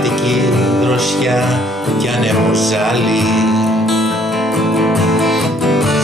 ψεύτικη δροσιά κι ανεμοζάλι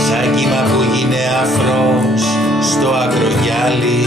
σαν κύμα που γίνε αφρός στο ακρογιάλι.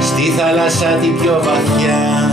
Στη θάλασσα την πιο βαθιά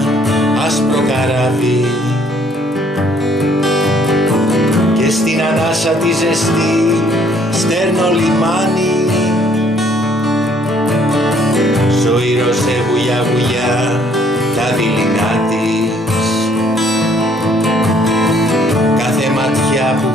άσπρο καράβι. Και στην ανάσα τη ζεστή στέρνο λιμάνι.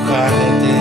Χάνεται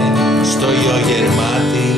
στο γεωγερμά της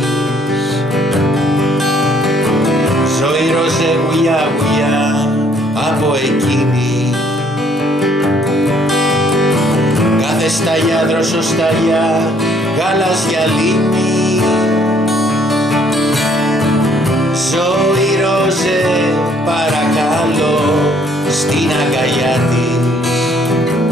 ζωή ροζέ βουλιά βουλιά από εκείνη. Κάθε σταγιά δροσοσταγιά γαλάζια λίμνη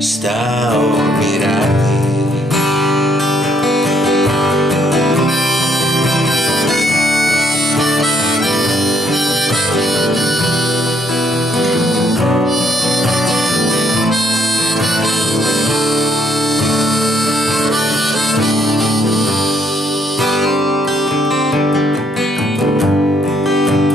style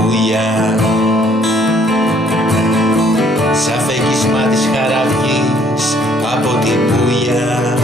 νυχτοπούλια Σαν φεγγισμά της χαραυγής από την πουλιά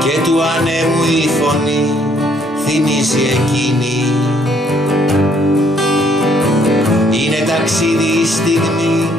Και του ανέμου η φωνή θυμίζει εκείνη. Είναι ταξίδι η στιγμή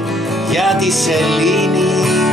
για τη σελήνη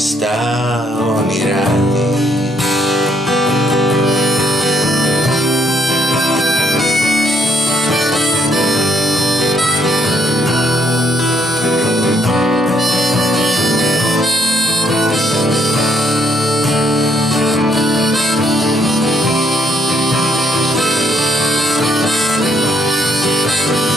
está o mirar.